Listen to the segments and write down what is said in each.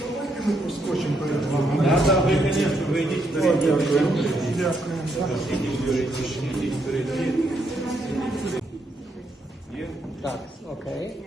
Давайте ми проскочимо перед вами. Да, да, ви, йдіть вперед. Ідіть вперед. Є? Так, окей.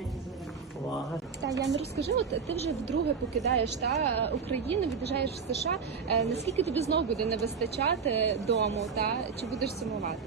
Увага. Та Яна, розкажи, от ти вже вдруге покидаєш та Україну, від'їжджаєш в США. Е, Наскільки тобі знов буде не вистачати дому, та чи будеш сумувати?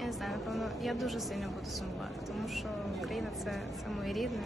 Я не знаю, напевно, я дуже сильно буду сумувати, тому що Україна це, це моє рідне.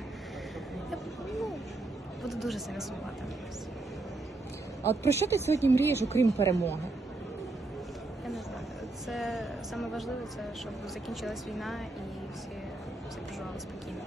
Я ну, буду дуже сильно сумувати. А от про що ти сьогодні мрієш, окрім перемоги? Я не знаю. Це саме важливе, це щоб закінчилась війна і всі, всі проживали спокійно.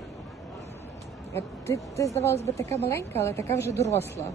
От ти, ти здавалось би, така маленька, але така вже доросла.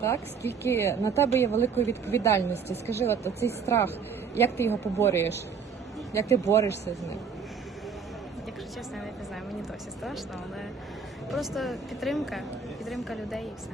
Так? Скільки на тебе є великої відповідальності? Скажи, от цей страх, як ти його поборюєш? Як ти борешся з ним? Якщо чесно, я навіть не знаю, мені досі страшно, але просто підтримка, підтримка людей і все.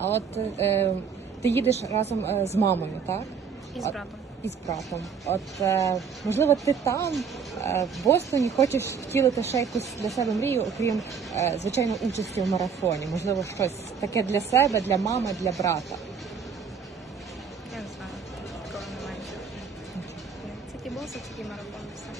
А от е, ти їдеш разом е, з мамою, так? І з братом. І з братом. От е, можливо, ти там, е, в Бостоні, хочеш втілити ще якусь для себе мрію, окрім е, звичайно участі в марафоні. Можливо, щось таке для себе, для мами, для брата. Я не знаю. Марафон, і все.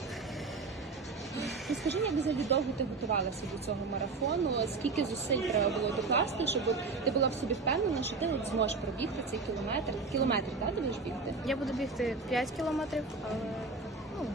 Скажи, як взагалі довго ти готувалася до цього марафону? Скільки зусиль треба було докласти, щоб ти була в собі впевнена, що ти от зможеш пробігти цей кілометр? Кілометр, так, ти будеш бігти? Я буду бігти 5 кілометрів, але ну,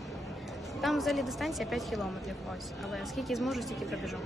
там взагалі дистанція 5 кілометрів ось. Але скільки зможу, стільки пробіжу.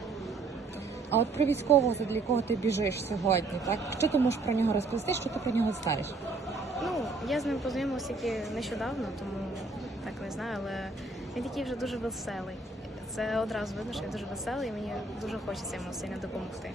А от про військового, для якого ти біжиш сьогодні, так що ти можеш про нього розповісти? Що ти про нього знаєш? Ну, я з ним познайомилася тільки нещодавно, тому так не знаю, але він такий вже дуже веселий. Це одразу видно, що він дуже веселий, і мені дуже хочеться йому сильно допомогти.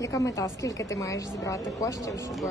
Яка мета? Скільки ти маєш зібрати коштів, щоб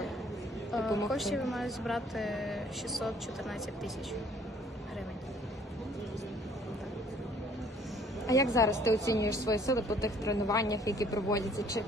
Е, Допомогти. Коштів я маю збирати 614 тисяч гривень. А як зараз ти оцінюєш свої сили по тих тренуваннях, які проводяться? Чи,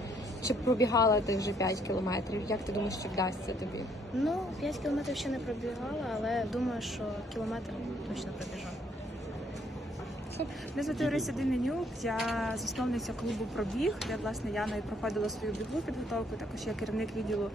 чи пробігала ти вже 5 кілометрів? Як ти думаєш, що вдасться тобі? Ну, 5 кілометрів ще не пробігала, але думаю, що кілометр точно пробіжу. Мене звати Орися Дем'янюк, я засновниця клубу Пробіг, де власне Яна і проходила свою бігову підготовку. Також я керівник відділу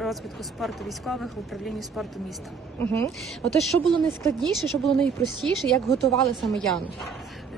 розвитку спорту військових в управлінні спорту міста. Угу. Отож, що було найскладніше, що було найпростіше, як готували саме Яну?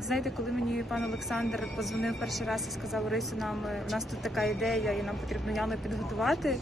Знаєте, коли мені пан Олександр позвонив перший раз і сказав Рисю, нам у нас тут така ідея, і нам потрібно Яну підготувати.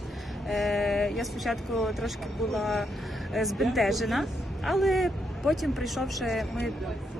Е, я спочатку трошки була е, збентежена, але потім, прийшовши, ми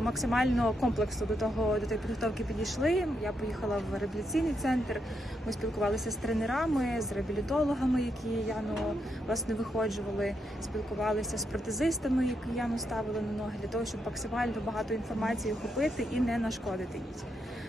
максимально комплексно до того до тієї підготовки підійшли. Я поїхала в реабілітаційний центр. Ми спілкувалися з тренерами, з реабілітологами, які Яну власне виходжували, спілкувалися з протезистами, які Яну ставили на ноги, для того, щоб максимально багато інформації охопити і не нашкодити їй.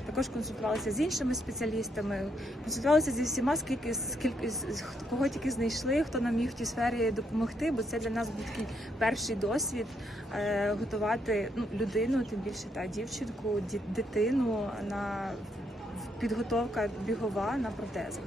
Також консультувалися з іншими спеціалістами, консультувалися зі всіма, скільки скільки кого тільки знайшли, хто нам міг в тій сфері допомогти, бо це для нас був такий перший досвід е, готувати ну, людину, тим більше та дівчинку, ді- дитину на підготовка бігова на протезах.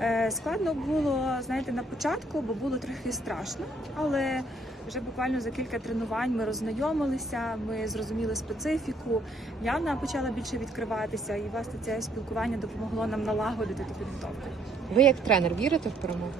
Е, Складно було, знаєте, на початку, бо було трохи страшно, але вже буквально за кілька тренувань ми роззнайомилися, ми зрозуміли специфіку. Яна почала більше відкриватися, і власне це спілкування допомогло нам налагодити ту підготовку. Ви як тренер вірите в перемогу?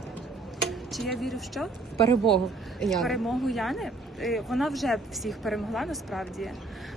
Чи я вірю в що? В перемогу Яни? перемогу Яни. Е, Вона вже всіх перемогла насправді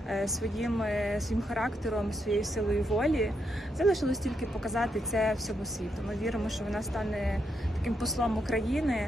е, своїм, е, своїм характером, своєю силою волі. Залишилось тільки показати це всьому світу. Ми віримо, що вона стане таким послом України,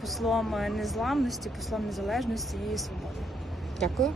послом незламності, послом незалежності і свободи. Дякую.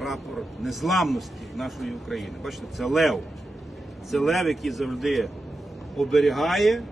Прапор незламності нашої України. Бачите, це лев. Це лев, який завжди оберігає,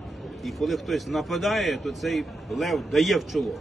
і коли хтось нападає, то цей лев дає в чоло.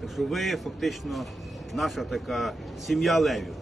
Так що ви фактично наша така сім'я левів.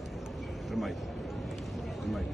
Тримайте. Тримайте.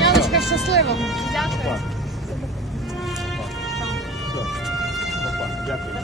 Яночка, щасливо! Все. Опа. Дякую.